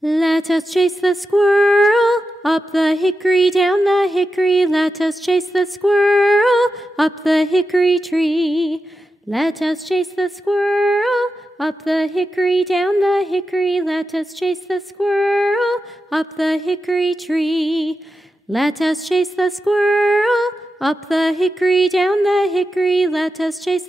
Let us chase the squirrel up the hickory, down the hickory. Let us chase the squirrel up the hickory tree. Let us chase the squirrel up the hickory, down the hickory. Let us chase the squirrel up the hickory tree. Let us chase the squirrel up the hickory, down the hickory. Let us chase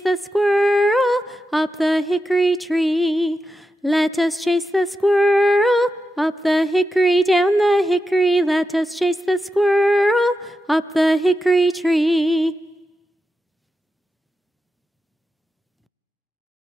the squirrel up the hickory tree. Let us chase the squirrel up the hickory, down the hickory. Let us chase the squirrel up the hickory tree.